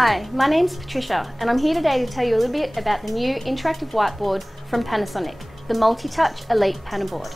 Hi, my name's Patricia and I'm here today to tell you a little bit about the new interactive whiteboard from Panasonic, the Multi-Touch Elite Panaboard.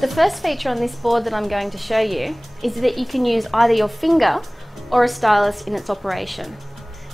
The first feature on this board that I'm going to show you is that you can use either your finger or a stylus in its operation.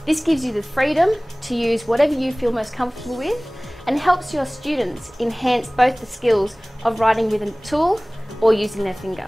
This gives you the freedom to use whatever you feel most comfortable with and helps your students enhance both the skills of writing with a tool or using their finger.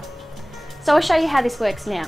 So I'll show you how this works now.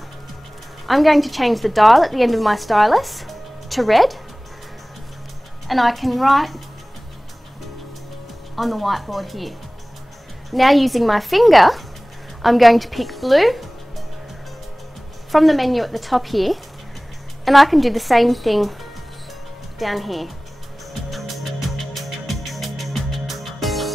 I'm going to change the dial at the end of my stylus to red and I can write on the whiteboard here. Now using my finger, I'm going to pick blue from the menu at the top here and I can do the same thing down here.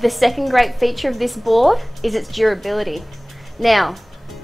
The second great feature of this board is its durability. Now,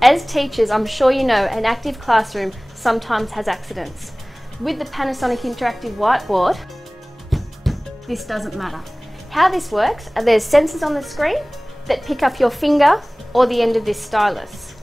as teachers, I'm sure you know an active classroom sometimes has accidents. With the Panasonic Interactive Whiteboard, this doesn't matter. How this works are there's sensors on the screen that pick up your finger or the end of this stylus.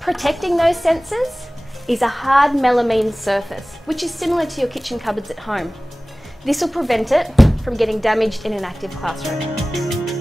Protecting those sensors is a hard melamine surface, which is similar to your kitchen cupboards at home. This will prevent it from getting damaged in an active classroom.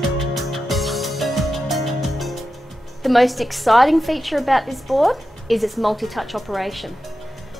The most exciting feature about this board is its multi-touch operation.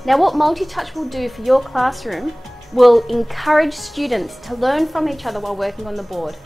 Now what multi-touch will do for your classroom will encourage students to learn from each other while working on the board.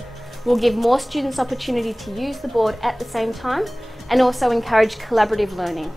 Will give more students opportunity to use the board at the same time and also encourage collaborative learning.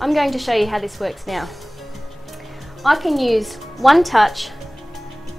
I'm going to show you how this works now. I can use one touch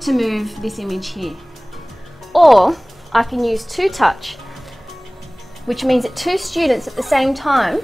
to move this image here. Or I can use two touch which means that two students at the same time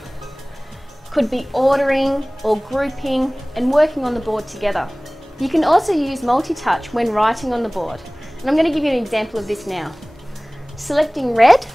could be ordering or grouping and working on the board together. You can also use multi-touch when writing on the board. And I'm going to give you an example of this now. Selecting red,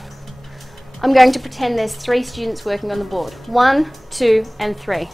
I'm going to pretend there's three students working on the board. One, two, and three.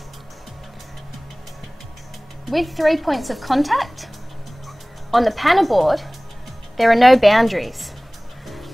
With three points of contact, on the Panaboard, there are no boundaries.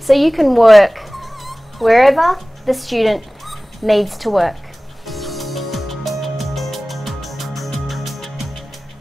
So you can work wherever the student needs to work.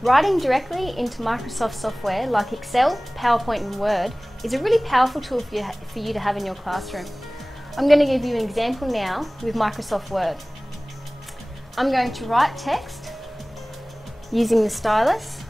Writing directly into Microsoft software like Excel, PowerPoint and Word is a really powerful tool for you, for you to have in your classroom. I'm going to give you an example now with Microsoft Word. I'm going to write text using the stylus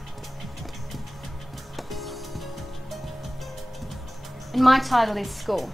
and my title is school.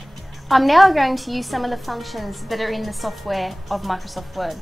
I'm now going to use some of the functions that are in the software of Microsoft Word.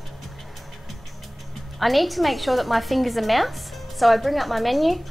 I need to make sure that my finger's a mouse, so I bring up my menu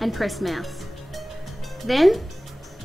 and press mouse. Then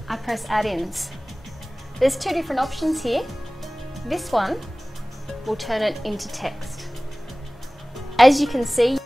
I press add-ins. There's two different options here. This one will turn it into text. As you can see,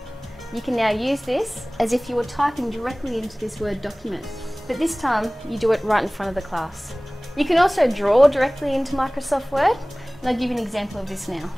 you can now use this as if you were typing directly into this Word document but this time you do it right in front of the class. You can also draw directly into Microsoft Word, and I'll give you an example of this now.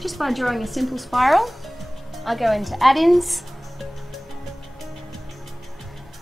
Just by drawing a simple spiral, I go into add-ins,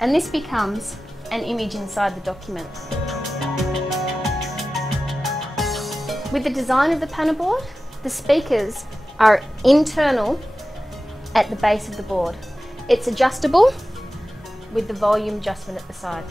and this becomes an image inside the document. With the design of the Panaboard, the speakers are internal at the base of the board. It's adjustable with the volume adjustment at the side.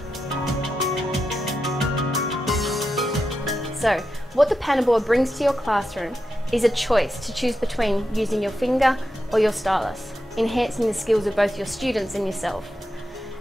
So, what the Panaboard brings to your classroom is a choice to choose between using your finger or your stylus, enhancing the skills of both your students and yourself.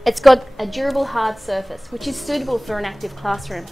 It's got a durable hard surface, which is suitable for an active classroom.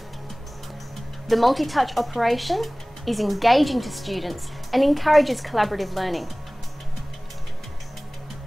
The multi-touch operation is engaging to students and encourages collaborative learning.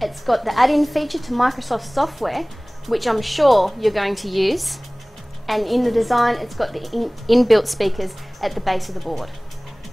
It's got the add-in feature to Microsoft software, which I'm sure you're going to use. And in the design, it's got the in inbuilt speakers at the base of the board.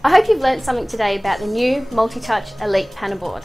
I hope you've learned something today about the new Multi-Touch Elite Panaboard.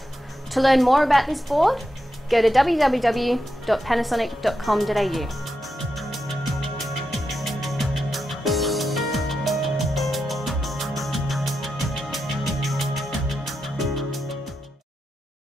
To learn more about this board, go to www.panasonic.com.au.